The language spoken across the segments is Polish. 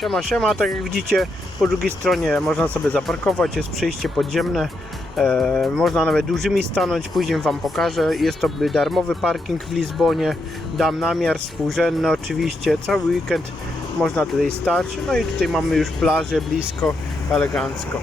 Siema, siema, tak jak widzicie po drugiej stronie można sobie zaparkować, jest przejście podziemne e, można nawet dużymi stanąć, później Wam pokażę. Jest to darmowy parking w Lizbonie dam namiar, współrzędny oczywiście cały weekend można tutaj stać. No i tutaj mamy już plażę blisko, elegancko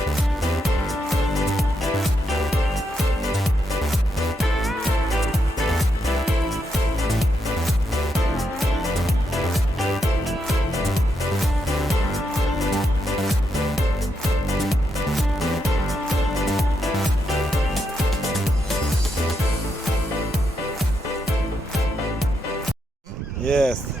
Jest.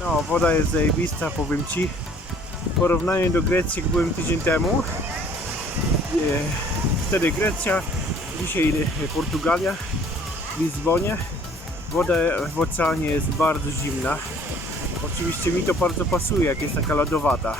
No, woda jest zajebista, powiem Ci. W porównaniu do Grecji, jak byłem tydzień temu, e, wtedy Grecja, dzisiaj e, Portugalia, w Lizbonie. Woda w oceanie jest bardzo zimna. Oczywiście mi to bardzo pasuje, jak jest taka lodowata.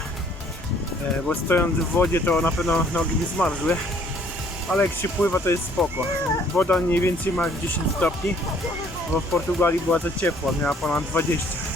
E, Bo stojąc w wodzie to na pewno nogi mi zmarzły. Ale jak się pływa to jest spoko. Woda mniej więcej ma 10 stopni, bo w Portugalii była za ciepła, miała ponad 20.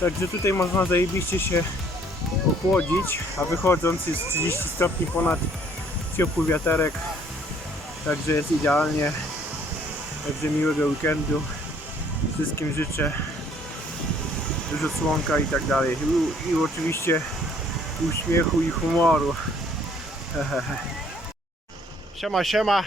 Także tutaj można zajebiście się ochłodzić, a wychodząc jest 30 stopni ponad ciepły wiaterek. Także jest idealnie. Także miłego weekendu. Wszystkim życzę dużo słonka i tak dalej. I, i oczywiście uśmiechu i humoru. Siema, siema.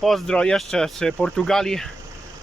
Pozdro jeszcze z Portugalii.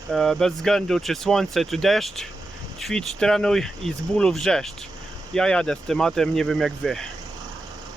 E, Bez względu czy słońce, czy deszcz. Ćwicz, trenuj i z bólu wrzeszcz. Ja jadę z tematem, nie wiem jak wy.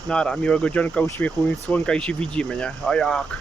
Nara, miłego dzionka, uśmiechu słonka i się widzimy, nie? A jak?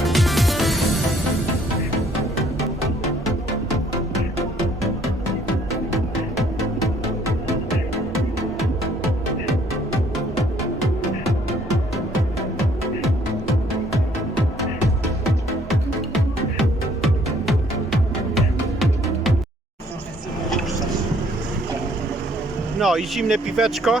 No i zimne piweczko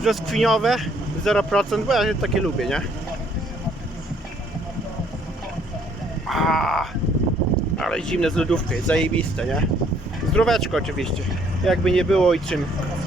brzoskwiniowe 0%, bo ja takie lubię, nie? A, ale zimne z lodówki, zajebiste, nie? Zdroweczko oczywiście, jakby nie było i czym,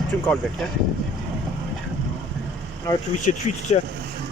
czymkolwiek, nie? A oczywiście ćwiczcie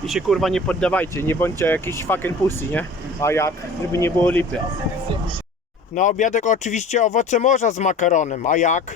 i się kurwa nie poddawajcie, nie bądźcie jakiś fucking pussy, nie? A jak? Żeby nie było lipy. Na obiadek oczywiście owoce morza z makaronem, a jak?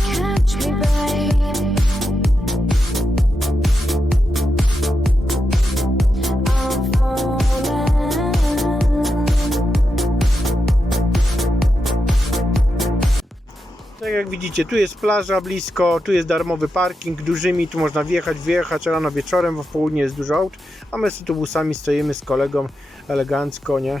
Tak jak widzicie, tu jest plaża blisko, tu jest darmowy parking dużymi, tu można wjechać, wyjechać rano, wieczorem, bo w południe jest dużo aut, a my z autobusami stoimy z kolegą elegancko, nie?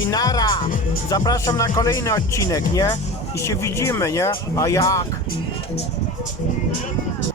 I nara! Zapraszam na kolejny odcinek, nie? I się widzimy, nie? A jak?